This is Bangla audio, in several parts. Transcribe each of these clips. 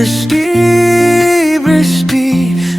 বৃষ্টি বৃষ্টি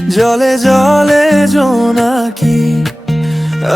জলে জলে জোনাকি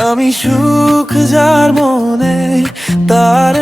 আমি সুখ যার মনে তার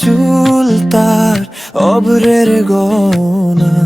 চুল তার অবরের গনা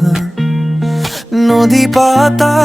নদী পাতা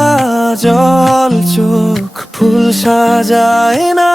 জল চোখ ফুল সাজায় না।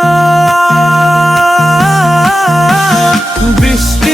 বৃষ্টি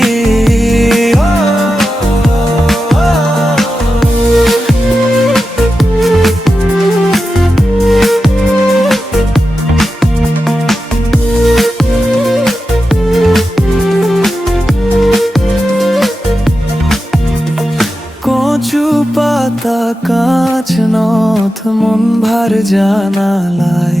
পাতা কাঁচ নথ, মন ভার জানালায়।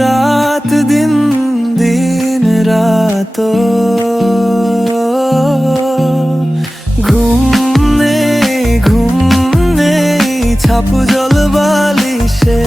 রাত দিন দিন রাত। ঘুম নেই ঘুম নেই, ছাপু জল বালিশে।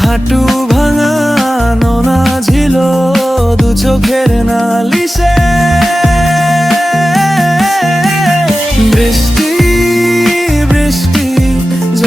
হাঁটু ভাঙা, নোনা ঝিল দু চোখের নালিশে।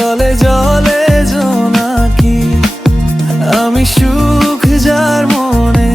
জলে জলে জোনাকি আমি সুখ যার মনে,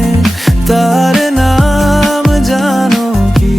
তার নাম জানো কি?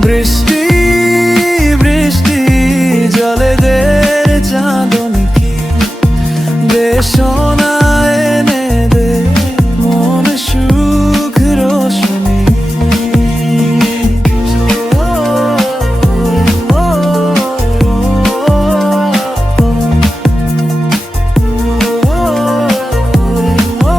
বৃষ্টি বৃষ্টি জলে দের চাঁদন কি দে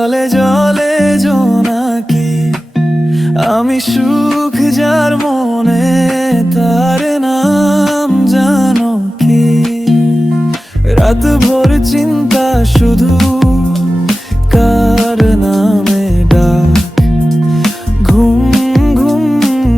জলে জলে জোনাকি আমি সুখ যার মনে, তার নাম জানো কি? রাত ভোর চিন্তা শুধু কার নামে ডাক? ঘুম ঘুম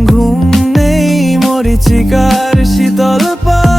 ঘুম নেই মরিচিকার শীতল পা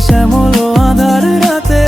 শ্যামল আধার রাতে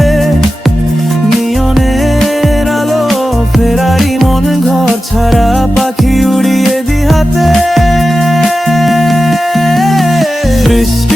নিয়নের আলো ফেরারি মন ঘর ছাড়া পাখি উড়িয়ে দিহাতে বৃষ্টি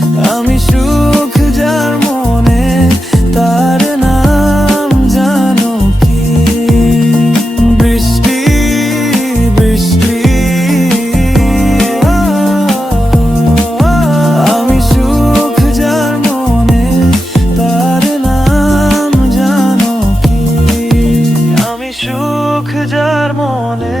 সুখ যার মনে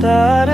তার